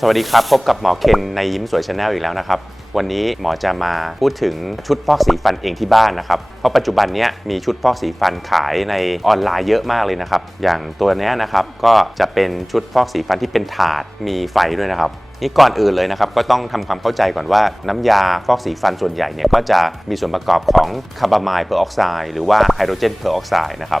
สวัสดีครับ พบกับหมอเคนในยิ้มสวยชาแนลอีกแล้วนะครับ วันนี้หมอจะมาพูดถึงชุดฟอกสีฟันเองที่บ้านนะครับ เพราะปัจจุบันนี้มีชุดฟอกสีฟันขายในออนไลน์เยอะมากเลยนะครับ อย่างตัวนี้นะครับก็จะเป็นชุดฟอกสีฟันที่เป็นถาดมีไฟด้วยนะครับ นี่ก่อนอื่นเลยนะครับก็ต้องทำความเข้าใจก่อนว่าน้ำยาฟอกสีฟันส่วนใหญ่เนี่ยก็จะมีส่วนประกอบของคาร์บามายเพอร์ออกไซด์หรือว่าไฮโดรเจนเพอร์ออกไซด์นะครับ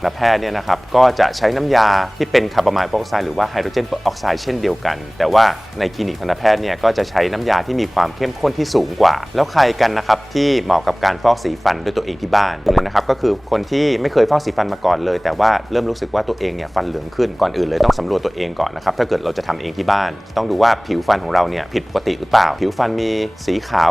และแพทย์เนี่ยนะครับก็จะใช้น้ำยาที่เป็นคาร์บามายเพอร์ออกไซด์หรือว่าไฮโดรเจนเพอร์ออกไซด์เช่นเดียวกัน แต่ว่าในคลินิกทันตแพทย์เนี่ยก็จะใช้น้ำยาที่มีความเข้มข้นที่สูงกว่า แล้วใครกันนะครับที่เหมาะกับการฟอกสีฟันด้วยตัวเองที่บ้านเลยนะครับก็คือคนที่ไม่เคยฟอกสีฟันมาก่อนเลย แต่ว่าเริ่มรู้สึกว่าตัวเองเนี่ยฟันเหลืองขึ้นก่อนอื่นเลยต้องสำรวจตัวเองก่อนนะครับถ้าเกิดเราจะทำเองที่บ้าน ต้องดูว่าผิวฟันของเราเนี่ยผิดปกติหรือเปล่า ผิวฟันมีสีขาว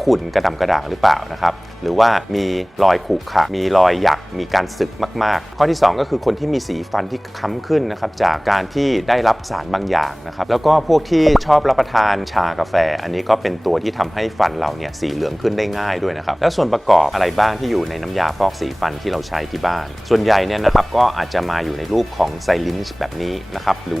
ขุ่นกระดำกระด่างหรือเปล่านะครับหรือว่ามีรอยขรุขะมีรอยหยักมีการสึกมาก ๆ ข้อที่ 2 ก็คือคนที่มีสีฟันที่ค้ำขึ้นนะครับจากการที่ได้รับสารบางอย่างนะครับแล้วก็พวกที่ชอบรับประทานชากาแฟ อันนี้ก็เป็นตัวที่ทำให้ฟันเราเนี่ยสีเหลืองขึ้นได้ง่ายด้วยนะครับแล้วส่วนประกอบอะไรบ้างที่อยู่ในน้ำยาฟอกสีฟันที่เราใช้ที่บ้าน ส่วนใหญ่เนี่ยนะครับก็อาจจะมาอยู่ในรูปของไซลินช์แบบนี้นะครับหรือ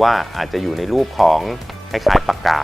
ว่าอาจจะอยู่ในรูปของคล้ายๆปากกา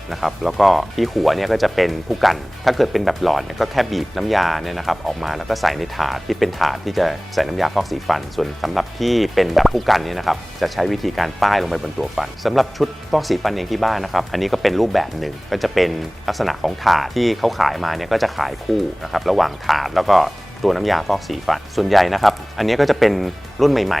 นะครับแล้วก็ที่หัวเนี่ยก็จะเป็นผู้กัน ถ้าเกิดเป็นแบบหลอดเนี่ยก็แค่บีบน้ำยาเนี่ยนะครับออกมาแล้วก็ใส่ในถาดที่เป็นถาดที่จะใส่น้ำยาฟอกสีฟัน ส่วนสำหรับที่เป็นแบบผู้กันเนี่ยนะครับจะใช้วิธีการป้ายลงไปบนตัวฟันสำหรับชุดฟอกสีฟันเองที่บ้านนะครับอันนี้ก็เป็นรูปแบบหนึ่งก็จะเป็นลักษณะของถาดที่เขาขายมาเนี่ยก็จะขายคู่นะครับระหว่างถาดแล้วก็ ตัวน้ำยาฟอกสีฟัน ส่วนใหญ่นะครับ อันนี้ก็จะเป็นรุ่นใหม่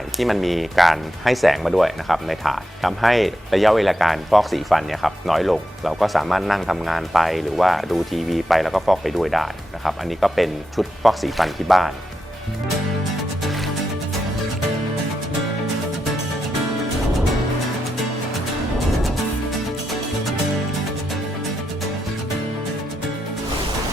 ๆ ที่มันมีการให้แสงมาด้วยนะครับในถาดทำให้ระยะเวลาการฟอกสีฟันเนี่ยครับน้อยลง เราก็สามารถนั่งทำงานไป หรือว่าดูทีวีไปแล้วก็ฟอกไปด้วยได้นะครับ อันนี้ก็เป็นชุดฟอกสีฟันที่บ้าน